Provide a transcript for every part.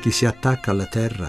Chi si attacca alla terra,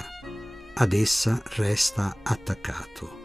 ad essa resta attaccato.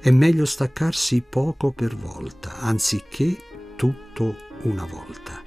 È meglio staccarsi poco per volta, anziché tutto una volta.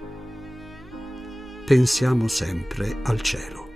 Pensiamo sempre al cielo.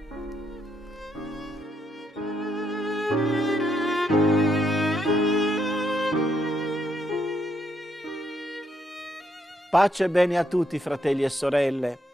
Pace e bene a tutti, fratelli e sorelle.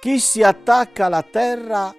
Chi si attacca alla terra,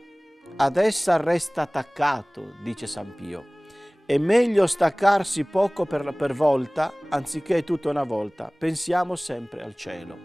ad essa resta attaccato, dice San Pio. È meglio staccarsi poco per, per volta, anziché tutta una volta. Pensiamo sempre al cielo.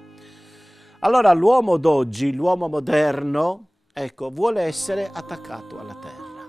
Allora l'uomo d'oggi, l'uomo moderno, ecco, vuole essere attaccato alla terra.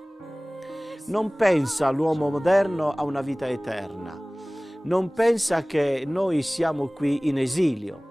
Non pensa l'uomo moderno a una vita eterna non pensa che noi siamo qui in esilio,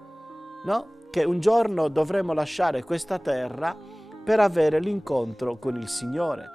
no? Che un giorno dovremo lasciare questa terra per avere l'incontro con il Signore,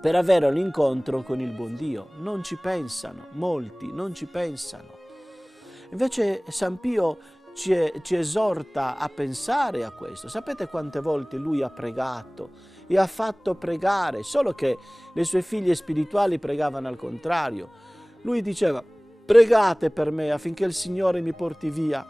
per avere l'incontro con il buon Dio. Non ci pensano, molti non ci pensano. Invece San Pio ci, ci esorta a pensare a questo. Sapete quante volte lui ha pregato e ha fatto pregare, solo che le sue figlie spirituali pregavano al contrario. Lui diceva, Pregate per me affinché il Signore mi porti via.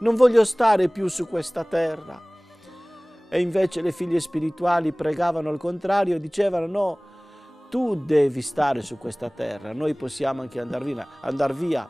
Non voglio stare più su questa terra. E invece le figlie spirituali pregavano al contrario dicevano no, tu devi stare su questa terra, noi possiamo anche andare via. Andar via.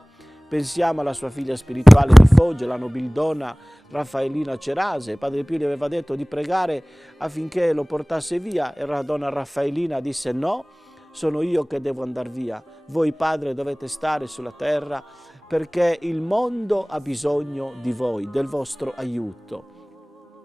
Pensiamo alla sua figlia spirituale di Foggia, la nobildonna Raffaellina Cerase. Padre Pio gli aveva detto di pregare affinché lo portasse via e la donna Raffaellina disse no, sono io che devo andare via. Voi padre dovete stare sulla terra perché il mondo ha bisogno di voi, del vostro aiuto.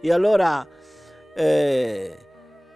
E allora eh,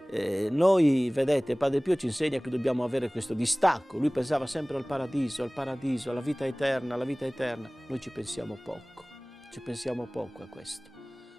eh, noi, vedete, Padre Pio ci insegna che dobbiamo avere questo distacco. Lui pensava sempre al paradiso, al paradiso, alla vita eterna, alla vita eterna. Noi ci pensiamo poco, ci pensiamo poco a questo.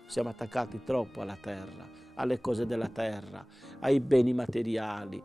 Siamo attaccati troppo alla terra, alle cose della terra, ai beni materiali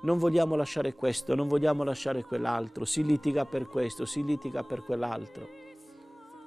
non vogliamo lasciare questo, non vogliamo lasciare quell'altro, si litiga per questo, si litiga per quell'altro.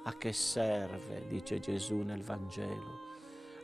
A che serve, dice Gesù nel Vangelo,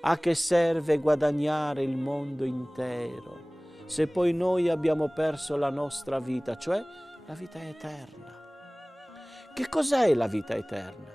a che serve guadagnare il mondo intero se poi noi abbiamo perso la nostra vita, cioè la vita eterna? Che cos'è la vita eterna?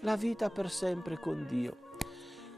La vita per sempre con Dio.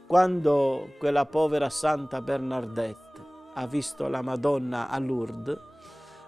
Quando quella povera Santa Bernardetta ha visto la Madonna a Lourdes,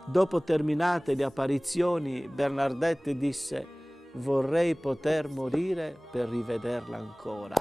dopo terminate le apparizioni, Bernardette disse vorrei poter morire per rivederla ancora.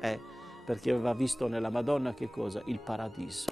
Eh, perché aveva visto nella Madonna che cosa? Il paradiso.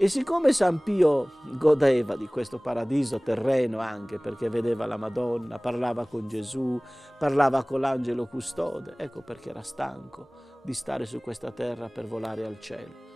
E siccome San Pio godeva di questo paradiso terreno anche perché vedeva la Madonna, parlava con Gesù, parlava con l'angelo custode, ecco perché era stanco di stare su questa terra per volare al cielo.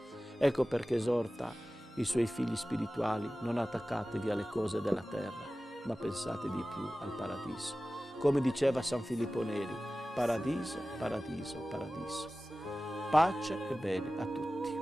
Ecco perché esorta i suoi figli spirituali, non attaccatevi alle cose della terra, ma pensate di più al paradiso. Come diceva San Filippo Neri, paradiso, paradiso, paradiso. Pace e bene a tutti.